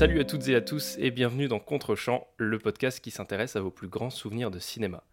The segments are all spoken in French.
Salut à toutes et à tous et bienvenue dans Contre-champ, le podcast qui s'intéresse à vos plus grands souvenirs de cinéma.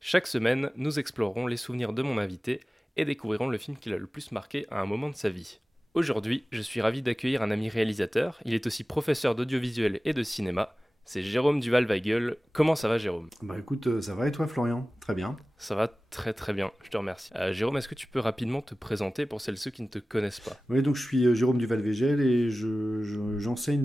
Chaque semaine, nous explorerons les souvenirs de mon invité et découvrirons le film qui l'a le plus marqué à un moment de sa vie. Aujourd'hui, je suis ravi d'accueillir un ami réalisateur, il est aussi professeur d'audiovisuel et de cinéma, c'est Jérôme Duval-Weigel. Comment ça va Jérôme? Bah écoute, euh, ça va et toi Florian? Très bien. Ça va très très bien, je te remercie. Euh, Jérôme, est-ce que tu peux rapidement te présenter pour celles et ceux qui ne te connaissent pas? Oui, donc je suis euh, Jérôme Duval-Weigel et j'enseigne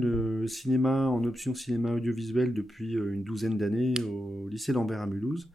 le cinéma en option cinéma audiovisuel depuis une douzaine d'années au lycée Lambert à Mulhouse.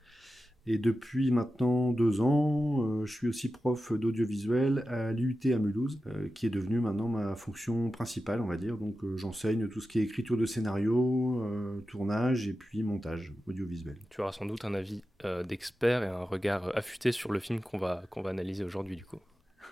Et depuis maintenant deux ans, euh, je suis aussi prof d'audiovisuel à l'IUT à Mulhouse, euh, qui est devenu maintenant ma fonction principale, on va dire. Donc euh, j'enseigne tout ce qui est écriture de scénario, tournage et puis montage audiovisuel. Tu auras sans doute un avis d'expert et un regard affûté sur le film qu'on va, qu'on va analyser aujourd'hui du coup.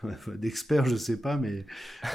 D'expert, je sais pas, mais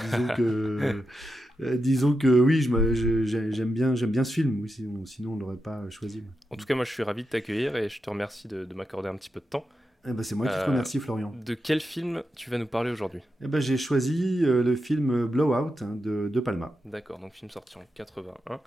disons que, euh, disons que oui, j'aime bien, j'aime bien ce film. Oui, sinon, on l'aurait pas choisi. En tout cas, moi, je suis ravi de t'accueillir et je te remercie de, m'accorder un petit peu de temps. Eh ben, c'est moi qui te euh, remercie, Florian. De quel film tu vas nous parler aujourd'hui? Eh ben, J'ai choisi euh, le film Blowout hein, de, de, Palma. D'accord, donc film sorti en 81.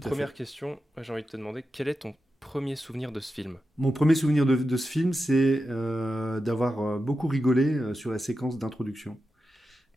première question, j'ai envie de te demander quel est ton premier souvenir de ce film? Mon premier souvenir de, ce film, c'est euh, d'avoir beaucoup rigolé sur la séquence d'introduction.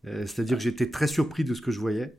C'est-à-dire que j'étais très surpris de ce que je voyais.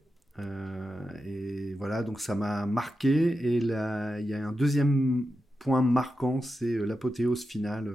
et voilà, donc ça m'a marqué. Et là, il y a un deuxième point marquant, c'est l'apothéose finale,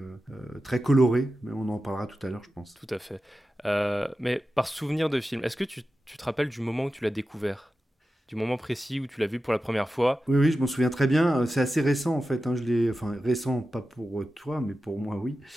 très colorée, mais on en parlera tout à l'heure, je pense. Tout à fait. mais par souvenir de film, est-ce que tu, tu, te rappelles du moment où tu l'as découvert? Du moment précis où tu l'as vu pour la première fois Oui, oui, je m'en souviens très bien. Euh, c'est assez récent en fait. Hein. Je l'ai, enfin récent, pas pour toi, mais pour moi, oui.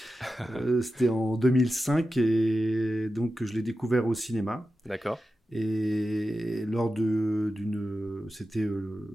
Euh, c'était en 2005 et donc je l'ai découvert au cinéma. D'accord. Et lors de d'une, c'était euh,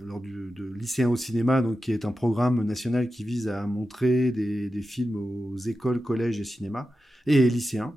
lors du, de lycéen au cinéma, donc qui est un programme national qui vise à montrer des, des films aux écoles, collèges et cinéma et lycéens.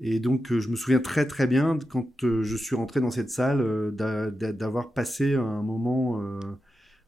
Et donc, euh, je me souviens très très bien quand euh, je suis rentré dans cette salle euh, d'avoir passé un moment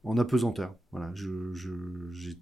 en apesanteur. Voilà,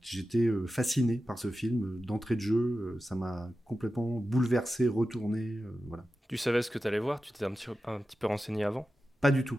j'étais fasciné par ce film d'entrée de jeu. ça m'a complètement bouleversé, retourné. voilà. Tu savais ce que tu allais voir? Tu t'étais un petit, un petit peu renseigné avant? Pas du tout,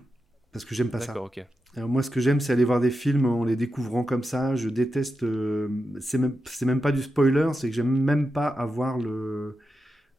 parce que j'aime pas ça. Ok. moi, ce que j'aime, c'est aller voir des films en les découvrant comme ça. Je déteste. c'est même, même pas du spoiler, c'est que j'aime même pas avoir le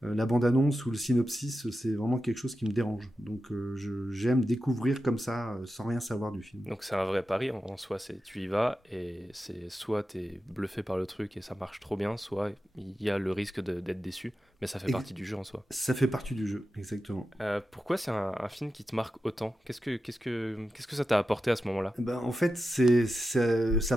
la bande-annonce ou le synopsis, c'est vraiment quelque chose qui me dérange. Donc euh, j'aime découvrir comme ça, euh, sans rien savoir du film. Donc c'est un vrai pari en, soi, c'est tu y vas et c'est soit tu es bluffé par le truc et ça marche trop bien, soit il y a le risque d'être déçu, mais ça fait partie du jeu en soi. Ça fait partie du jeu, exactement. pourquoi c'est un, film qui te marque autant? Qu'est-ce que que ça t'a apporté à ce moment-là? Ben, en fait, c'est ça, ça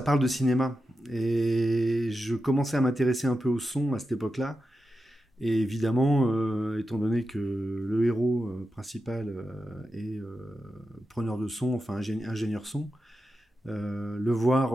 parle de cinéma et je commençais à m'intéresser un peu au son à cette époque-là. Et évidemment, euh, étant donné que le héros euh, principal euh, est preneur de son, enfin ingénieur son, le voir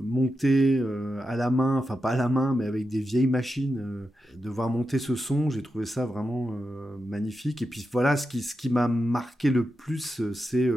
monter à la main, enfin pas à la main, mais avec des vieilles machines, de voir monter ce son, j'ai trouvé ça vraiment magnifique. Et puis voilà, ce qui, m'a marqué le plus, c'est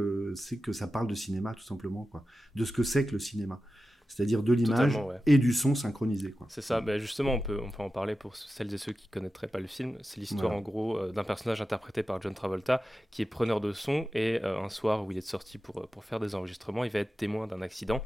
que ça parle de cinéma, tout simplement, de ce que c'est que le cinéma c'est-à-dire de l'image et du son synchronisé. C'est ça, ben justement, on peut, on peut en parler pour celles et ceux qui ne connaîtraient pas le film. C'est l'histoire en gros euh, d'un personnage interprété par John Travolta qui est preneur de son et euh, un soir où il est sorti pour, euh, pour faire des enregistrements, il va être témoin d'un accident.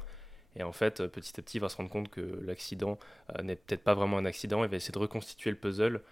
Et en fait, petit à petit, il va se rendre compte que l'accident n'est peut-être pas vraiment un accident. Il va essayer de reconstituer le puzzle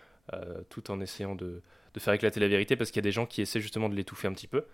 tout en essayant de, de faire éclater la vérité parce qu'il y a des gens qui essaient justement de l'étouffer un petit peu.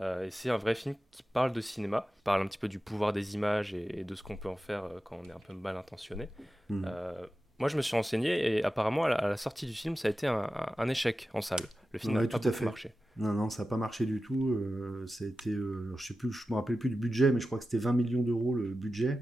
Euh, et c'est un vrai film qui parle de cinéma, qui parle un petit peu du pouvoir des images et, de ce qu'on peut en faire euh, quand on est un peu mal intentionné. Hmm. Euh, moi, je me suis renseigné et apparemment, à la, sortie du film, ça a été un, échec en salle. Le film n'a pas tout fait. marché. Non, non, ça n'a pas marché du tout. ça a été, je sais plus, je me rappelle plus du budget, mais je crois que c'était 20 millions d'euros le budget.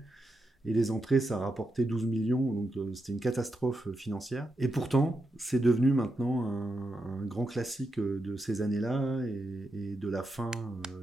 Et les entrées, ça a rapporté 12 millions, donc euh, c'était une catastrophe euh, financière. Et pourtant, c'est devenu maintenant un, grand classique euh, de ces années-là et, de la fin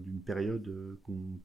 d'une période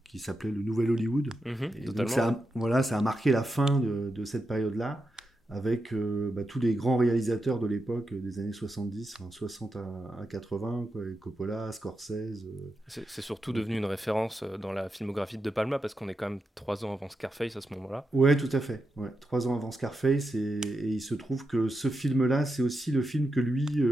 qui s'appelait le Nouvel Hollywood. Mhm, et donc ça voilà, ça a marqué la fin de cette période-là avec euh, bah, tous les grands réalisateurs de l'époque, euh, des années 70, 60 à, 80, quoi, Coppola, Scorsese. Euh. C'est surtout devenu une référence dans la filmographie de De Palma, parce qu'on est quand même trois ans avant Scarface à ce moment-là. Ouais, tout à fait. Ouais, trois ans avant Scarface, et, il se trouve que ce film-là, c'est aussi le film que lui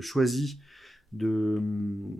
choisit de,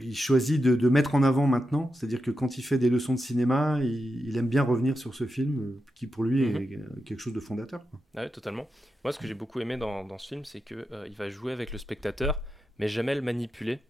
il choisit de, mettre en avant maintenant, c'est-à-dire que quand il fait des leçons de cinéma, il, aime bien revenir sur ce film qui pour lui est mhm. quelque chose de fondateur. Ah oui, totalement. Moi, ce que j'ai beaucoup aimé dans, dans, ce film, c'est qu'il euh, il va jouer avec le spectateur, mais jamais le manipuler.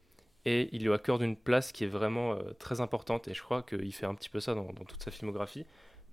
Et il lui accorde une place qui est vraiment euh, très importante. Et je crois qu'il fait un petit peu ça dans, dans toute sa filmographie.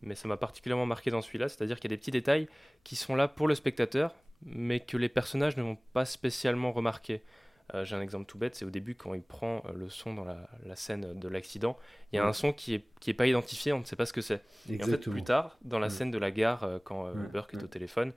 Mais ça m'a particulièrement marqué dans celui-là, c'est-à-dire qu'il y a des petits détails qui sont là pour le spectateur, mais que les personnages ne vont pas spécialement remarquer. Euh, j'ai un exemple tout bête, c'est au début quand il prend euh, le son dans la, scène de l'accident, il y a un son qui est, qui est pas identifié, on ne sait pas ce que c'est. Et en fait, plus tard, dans la scène de la gare, euh, quand Burke est au téléphone,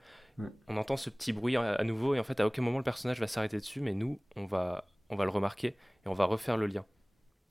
on entend ce petit bruit à, nouveau, et en fait, à aucun moment le personnage va s'arrêter dessus, mais nous, on va, on va le remarquer et on va refaire le lien.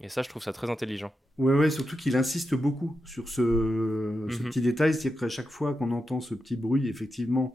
Et ça, je trouve ça très intelligent. Ouais, ouais, surtout qu'il insiste beaucoup sur ce, ce mhm. petit détail, c'est-à-dire qu'à chaque fois qu'on entend ce petit bruit, effectivement,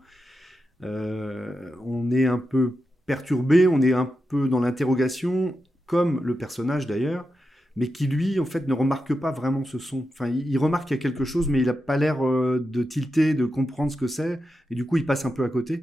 on est un peu perturbé, on est un peu dans l'interrogation, comme le personnage d'ailleurs, mais qui lui, en fait, ne remarque pas vraiment ce son. Enfin, il, remarque qu'il y a quelque chose, mais il n'a pas l'air euh, de tilter, de comprendre ce que c'est, et du coup, il passe un peu à côté.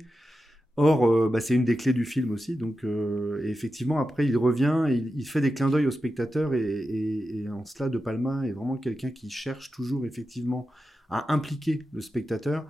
Or, euh, bah, c'est une des clés du film aussi. Donc, euh, effectivement, après, il revient, il, fait des clins d'œil au spectateur, et, en cela, De Palma est vraiment quelqu'un qui cherche toujours, effectivement, à impliquer le spectateur.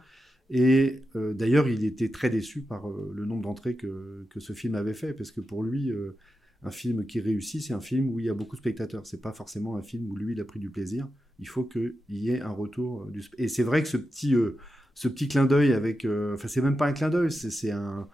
Et euh, d'ailleurs, il était très déçu par euh, le nombre d'entrées que, que, ce film avait fait, parce que pour lui, euh, un film qui réussit, c'est un film où il y a beaucoup de spectateurs. C'est pas forcément un film où lui, il a pris du plaisir. Il faut qu'il y ait un retour du. Et c'est vrai que ce petit, ce petit clin d'œil avec, enfin, c'est même pas un clin d'œil, c'est un,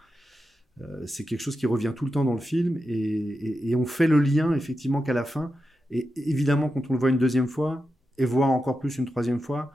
c'est quelque chose qui revient tout le temps dans le film, et, on fait le lien effectivement qu'à la fin. Et évidemment, quand on le voit une deuxième fois, et voit encore plus une troisième fois,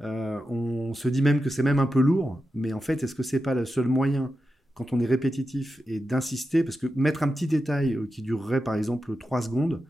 euh, on se dit même que c'est même un peu lourd, mais en fait, est-ce que c'est pas le seul moyen quand on est répétitif et d'insister Parce que mettre un petit détail euh, qui durerait par exemple 3 secondes,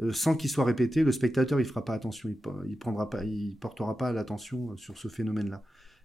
euh, sans qu'il soit répété, le spectateur il fera pas attention, il, il prendra pas, il portera pas l'attention sur ce phénomène-là.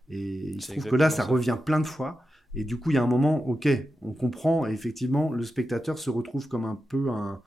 Et il se trouve que là, ça, revient plein de fois. Et du coup, il y a un moment, ok, on comprend. Et effectivement, le spectateur se retrouve comme un peu un,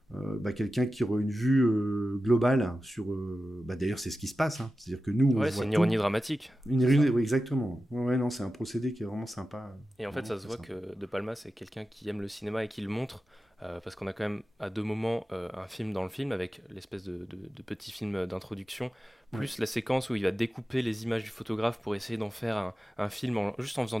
euh, bah, quelqu'un qui aurait une vue euh, globale sur. Euh, bah, D'ailleurs, c'est ce qui se passe. Hein. C'est-à-dire que nous. Ouais, c'est une ironie dramatique. Une ironie, oui, exactement. Ouais, non, c'est un procédé qui est vraiment sympa. Et en fait, ça se voit que De Palma, c'est quelqu'un qui aime le cinéma et qui le montre. parce qu'on a quand même à deux moments un film dans le film avec l'espèce de, de, petit film d'introduction, plus la séquence où il va découper les images du photographe pour essayer d'en faire un, un film juste en faisant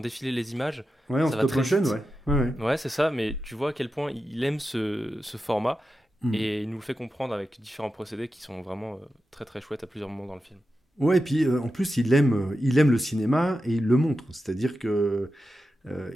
défiler les images. Ouais, en stop motion, ouais. Ouais, ouais. c'est ça, mais tu vois à quel point il aime ce, ce format Mm. Et il nous le fait comprendre avec différents procédés qui sont vraiment euh, très très chouettes à plusieurs moments dans le film. Ouais, et puis euh, en plus, il aime, euh, il aime le cinéma et il le montre. C'est-à-dire que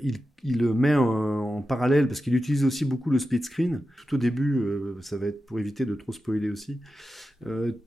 il, il, le met en, parallèle parce qu'il utilise aussi beaucoup le split screen. Tout au début, ça va être pour éviter de trop spoiler aussi.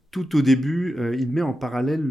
tout au début, il met en parallèle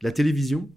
la télévision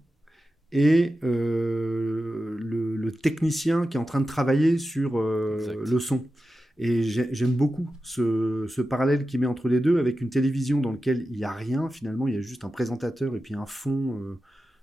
et le, le, technicien qui est en train de travailler sur le son. Et j'aime beaucoup ce, parallèle qu'il met entre les deux, avec une télévision dans laquelle il n'y a rien, finalement, il y a juste un présentateur et puis un fond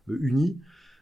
euh, uni,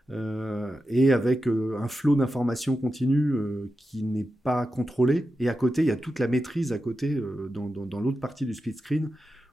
euh, et avec euh, un flot d'informations continue qui n'est pas contrôlé. Et à côté, il y a toute la maîtrise à côté, dans, l'autre partie du split screen,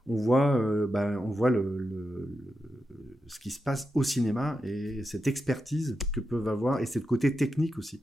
on voit, le, ce qui se passe au cinéma et cette expertise que peuvent avoir, et cette côté technique aussi.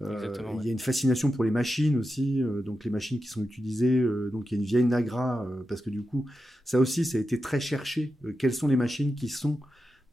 Euh, il y a une fascination pour les machines aussi, euh, donc les machines qui sont utilisées. Euh, donc il y a une vieille Nagra parce que du coup, ça aussi, ça a été très cherché. quelles sont les machines qui sont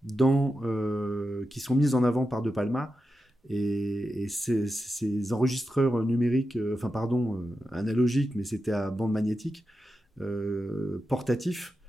dans, qui sont mises en avant par De Palma et, ces, enregistreurs numériques, enfin pardon, analogiques, mais c'était à bande magnétique, portatifs. Euh,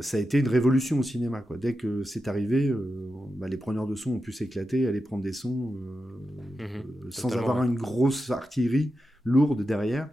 ça a été une révolution au cinéma. Quoi. Dès que c'est arrivé, euh, bah, les preneurs de son ont pu s'éclater, aller prendre des sons euh, mhm. sans avoir une grosse artillerie lourde derrière.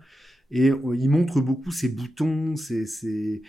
Et il montre beaucoup ces boutons, ces, ces,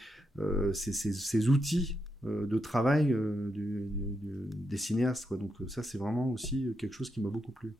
ces outils de travail des cinéastes. Quoi. Donc ça, c'est vraiment aussi quelque chose qui m'a beaucoup plu.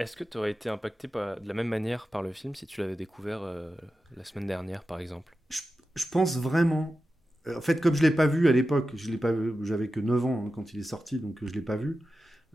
Est-ce que tu aurais été impacté de la même manière par le film si tu l'avais découvert la semaine dernière, par exemple? Je pense vraiment euh, en fait, comme je l'ai pas vu à l'époque, je l'ai pas, j'avais que 9 ans hein, quand il est sorti, donc je l'ai pas vu.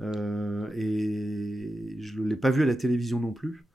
Euh, et je ne l'ai pas vu à la télévision non plus.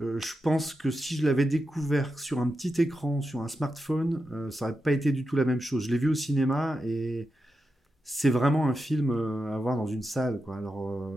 Euh, je pense que si je l'avais découvert sur un petit écran, sur un smartphone, ça n'aurait pas été du tout la même chose. Je l'ai vu au cinéma et c'est vraiment un film à voir dans une salle. Quoi. Alors,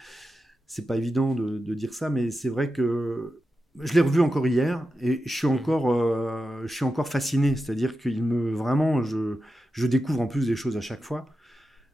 c'est pas évident de, de, dire ça, mais c'est vrai que je l'ai revu encore hier et je suis encore, euh, je suis encore fasciné. C'est-à-dire qu'il me vraiment, je, je, découvre en plus des choses à chaque fois.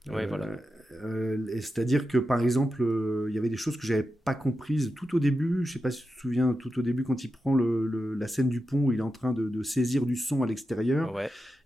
Ouais, voilà. Euh, c'est-à-dire que par exemple, euh, il y avait des choses que j'avais pas comprises tout au début. Je sais pas si tu te souviens, tout au début quand il prend le, la scène du pont où il est en train de, saisir du son à l'extérieur,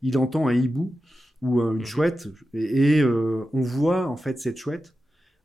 il entend un hibou ou une mmh. chouette et, on voit en fait cette chouette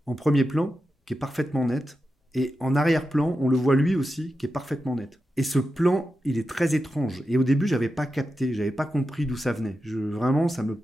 en premier plan qui est parfaitement nette et en arrière-plan, on le voit lui aussi, qui est parfaitement net. Et ce plan, il est très étrange. Et au début, j'avais pas capté, j'avais pas compris d'où ça venait. Je, vraiment, ça me.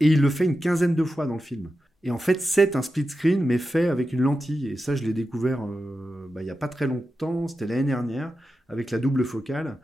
Et il le fait une quinzaine de fois dans le film. Et en fait, c'est un split screen, mais fait avec une lentille. Et ça, je l'ai découvert euh, bah, il y a pas très longtemps, c'était l'année dernière, avec la double focale,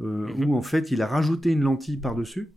euh, mhm. où en fait, il a rajouté une lentille par-dessus,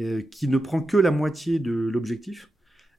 euh, qui ne prend que la moitié de l'objectif.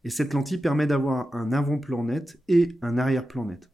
Et cette lentille permet d'avoir un avant-plan net et un arrière-plan net.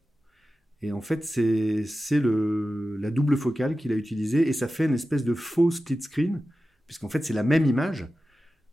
Et en fait, c'est la double focale qu'il a utilisée et ça fait une espèce de faux split screen, puisqu'en fait, c'est la même image.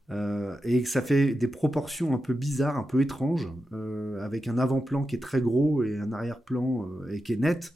Euh, et ça fait des proportions un peu bizarres, un peu étranges, euh, avec un avant-plan qui est très gros et un arrière-plan euh, qui est net.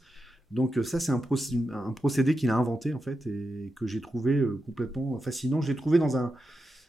Donc ça, c'est un, procédé qu'il a inventé en fait et que j'ai trouvé complètement fascinant. J'ai trouvé dans un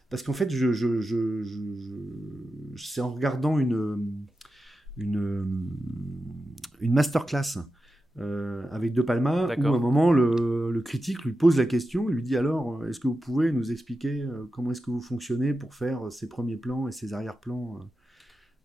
parce qu'en fait, je, je, je, c'est en regardant une une, une masterclass euh, avec De Palma, où à un moment le, critique lui pose la question, lui dit alors, est-ce que vous pouvez nous expliquer euh, comment est-ce que vous fonctionnez pour faire ces premiers plans et ces arrière-plans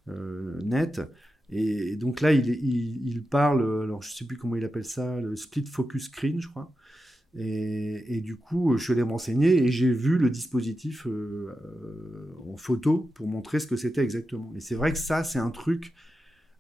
euh, nets? Et, donc là, il, il, parle, alors je sais plus comment il appelle ça, le split focus screen, je crois. Et, du coup, je suis allé me renseigner et j'ai vu le dispositif en photo pour montrer ce que c'était exactement. Et c'est vrai que ça, c'est un truc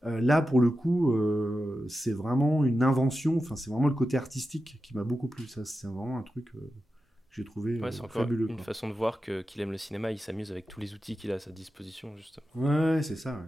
euh, là, pour le coup, euh, c'est vraiment une invention. Enfin, c'est vraiment le côté artistique qui m'a beaucoup plu. Ça, c'est vraiment un truc euh, que j'ai trouvé ouais, c'est encore Une façon de voir que, qu'il aime le cinéma. Il s'amuse avec tous les outils qu'il a à sa disposition, justement. Ouais, c'est ça.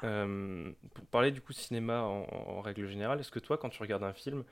pour parler du coup cinéma en, règle générale, est-ce que toi, quand tu regardes un film,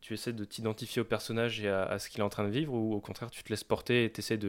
tu essaies de t'identifier au personnage et à, ce qu'il est en train de vivre, ou au contraire, tu te laisses porter et tu essaies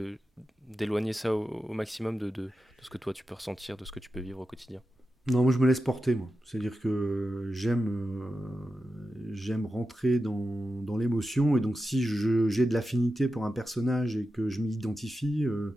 d'éloigner ça au, maximum de, de, de, ce que toi tu peux ressentir, de ce que tu peux vivre au quotidien? Non, moi je me laisse porter, moi. C'est-à-dire que j'aime euh, rentrer dans, dans l'émotion, et donc si j'ai de l'affinité pour un personnage et que je m'identifie, euh,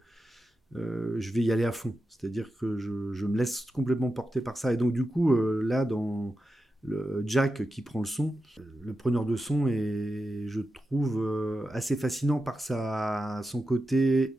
euh, je vais y aller à fond. C'est-à-dire que je, je, me laisse complètement porter par ça. Et donc du coup, là, dans le Jack qui prend le son, le preneur de son, et je trouve assez fascinant par sa, son côté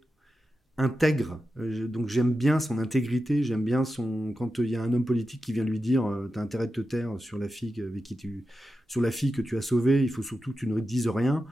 intègre. Euh, donc j'aime bien son intégrité, j'aime bien son quand il y a un homme politique qui vient lui dire euh, t'as intérêt de te taire sur la fille avec qui tu sur la fille que tu as sauvée, il faut surtout que tu ne dises rien.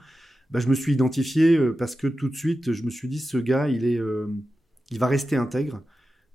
Bah, je me suis identifié euh, parce que tout de suite je me suis dit ce gars il est il va rester intègre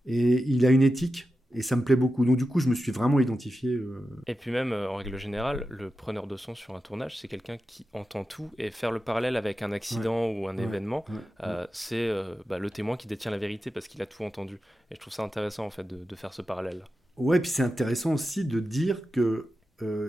et il a une éthique et ça me plaît beaucoup. Donc du coup, je me suis vraiment identifié. Euh, et puis même, euh, en règle générale, le preneur de son sur un tournage, c'est quelqu'un qui entend tout. Et faire le parallèle avec un accident ou un événement, euh, c'est bah, le témoin qui détient la vérité parce qu'il a tout entendu. Et je trouve ça intéressant en fait de, faire ce parallèle. Ouais, puis c'est intéressant aussi de dire que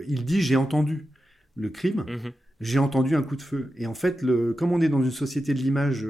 il dit j'ai entendu le crime. Mhm. J'ai entendu un coup de feu. Et en fait, le, comme on est dans une société de l'image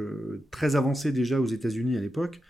très avancée déjà aux États-Unis à l'époque,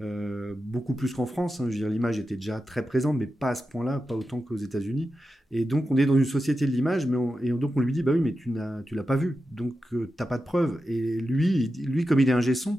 euh, beaucoup plus qu'en France. Hein. L'image était déjà très présente, mais pas à ce point-là, pas autant qu'aux États-Unis. Et donc, on est dans une société de l'image, mais et donc on lui dit, bah oui, mais tu n'as, l'as pas vu, donc euh, t'as pas de preuve. Et lui, lui, comme il est un gesson,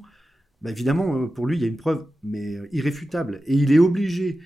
bah évidemment, euh, pour lui, il y a une preuve, mais irréfutable. Et il est obligé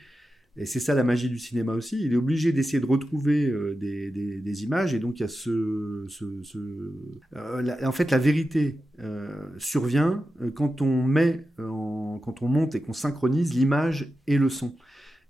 et c'est ça la magie du cinéma aussi. Il est obligé d'essayer de retrouver euh, des, des, images. Et donc, il y a ce. ce, ce... Euh, en fait, la vérité euh, survient quand on met, en, quand on monte et qu'on synchronise l'image et le son.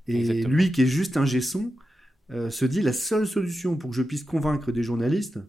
Et lui, qui est juste un G-son, se dit la seule solution pour que je puisse convaincre des journalistes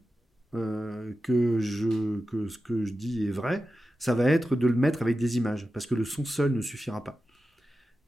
que, je, que ce que je dis est vrai, ça va être de le mettre avec des images. Parce que le son seul ne suffira pas.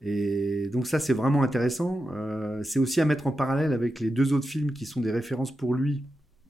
Et donc ça, c'est vraiment intéressant. Euh, c'est aussi à mettre en parallèle avec les deux autres films qui sont des références pour lui,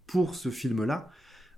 pour ce film-là,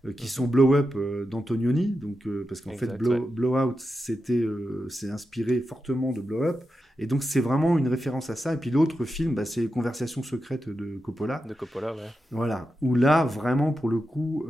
euh, qui sont Blow Up euh, d'Antonioni. Donc parce qu'en fait, Blow, Blow Out, c'était, c'est inspiré fortement de Blow Up. Et donc c'est vraiment une référence à ça. Et puis l'autre film, bah, c'est Conversation secrète de Coppola. De Coppola, ouais. Voilà. Où là, vraiment, pour le coup,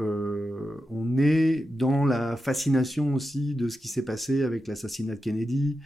on est dans la fascination aussi de ce qui s'est passé avec l'assassinat de Kennedy.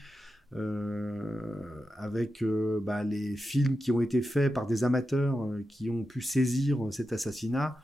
Euh, avec euh, bah, les films qui ont été faits par des amateurs euh, qui ont pu saisir cet assassinat.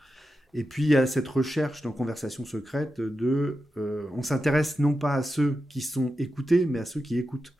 Et puis il y a cette recherche dans Conversation secrète de, on s'intéresse non pas à ceux qui sont écoutés, mais à ceux qui écoutent.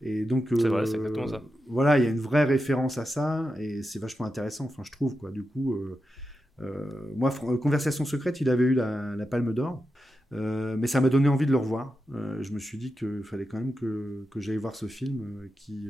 Et donc, c'est vrai, c'est exactement ça. Voilà, il y a une vraie référence à ça, et c'est vachement intéressant. Enfin, je trouve quoi. Du coup, moi, Conversation secrète, il avait eu la Palme d'Or. Euh, mais ça m'a donné envie de le revoir. Euh, je me suis dit qu'il fallait quand même que, que j'aille voir ce film euh, qui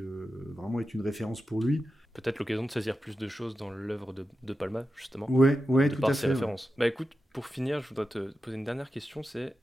vraiment est une référence pour lui. Peut-être l'occasion de saisir plus de choses dans l'œuvre de, de, Palma, justement. Oui, ouais, tout à fait. références. Bah écoute, pour finir, je voudrais te poser une dernière question, c'est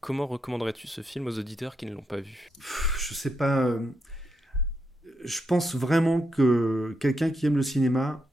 comment recommanderais-tu ce film aux auditeurs qui ne l'ont pas vu? Je sais pas. je pense vraiment que quelqu'un qui aime le cinéma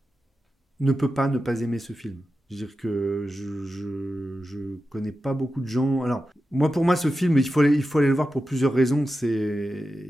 ne peut pas ne pas aimer ce film. Je veux dire que je, je, je, connais pas beaucoup de gens. Alors, moi, pour moi, ce film, il faut aller, il faut aller le voir pour plusieurs raisons. C'est,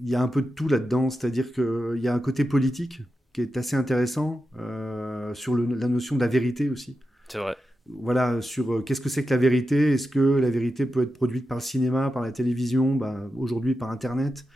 il y a un peu de tout là-dedans. C'est-à-dire qu'il y a un côté politique qui est assez intéressant euh, sur le, la notion de la vérité aussi. C'est vrai. Voilà, sur euh, qu'est-ce que c'est que la vérité? Est-ce que la vérité peut être produite par le cinéma, par la télévision, bah, aujourd'hui par Internet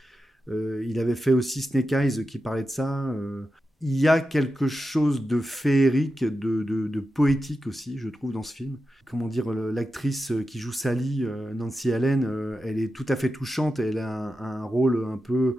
euh, il avait fait aussi Snake Eyes qui parlait de ça. Euh, il y a quelque chose de féerique, de, poétique aussi, je trouve, dans ce film. Comment dire, l'actrice qui joue Sally, euh, Nancy Allen, euh, elle est tout à fait touchante. Elle a un, rôle un peu,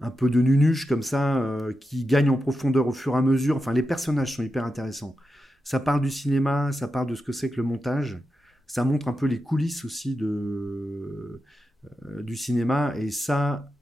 un peu de nunuche comme ça, euh, qui gagne en profondeur au fur et à mesure. Enfin, les personnages sont hyper intéressants. Ça parle du cinéma, ça parle de ce que c'est que le montage. Ça montre un peu les coulisses aussi de, du cinéma. Et ça,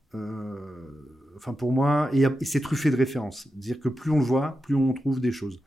enfin pour moi, et, c'est truffé de références. C'est-à-dire que plus on le voit, plus on trouve des choses.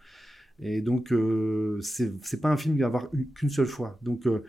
Et donc, euh, c'est pas un film va avoir qu'une seule fois. Donc, euh,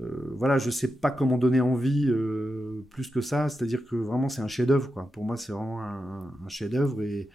euh, voilà, je sais pas comment donner envie euh, plus que ça. C'est-à-dire que vraiment, c'est un chef-d'œuvre. Quoi. Pour moi, c'est vraiment un, chef-d'œuvre. Et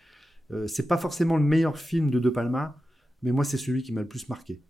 c'est pas forcément le meilleur film de De Palma, mais moi, c'est celui qui m'a le plus marqué.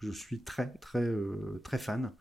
Je suis très, très, très fan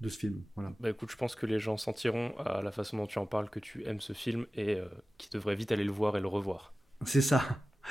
de ce film. Voilà. Bah écoute, je pense que les gens sentiront à la façon dont tu en parles que tu aimes ce film et euh, qu'ils devraient vite aller le voir et le revoir. C'est ça.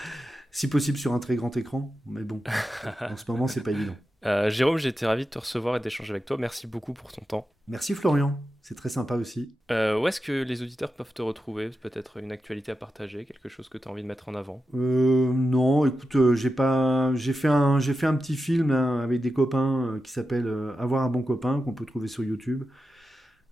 Si possible sur un très grand écran, mais bon, en ce moment, c'est pas évident. Euh, Jérôme, j'ai été ravi de te recevoir et d'échanger avec toi. Merci beaucoup pour ton temps. Merci Florian, c'est très sympa aussi. Euh, où est-ce que les auditeurs peuvent te retrouver? Peut-être une actualité à partager, quelque chose que tu as envie de mettre en avant? Euh, Non, écoute, j'ai pas, j'ai fait un, j'ai fait un petit film avec des copains qui s'appelle Avoir un bon copain qu'on peut trouver sur YouTube.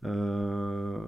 Euh,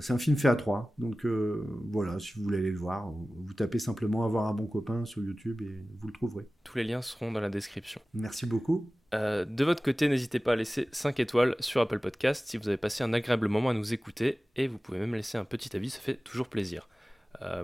c'est un film fait à trois, donc euh, voilà, si vous voulez aller le voir, vous tapez simplement avoir un bon copain sur YouTube et vous le trouverez. Tous les liens seront dans la description. Merci beaucoup. Euh, de votre côté, n'hésitez pas à laisser 5 étoiles sur Apple Podcast si vous avez passé un agréable moment à nous écouter et vous pouvez même laisser un petit avis, ça fait toujours plaisir.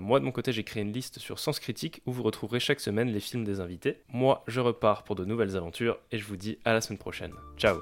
moi de mon côté j'ai créé une liste sur Sens Critique où vous retrouverez chaque semaine les films des invités. Moi je repars pour de nouvelles aventures et je vous dis à la semaine prochaine. Ciao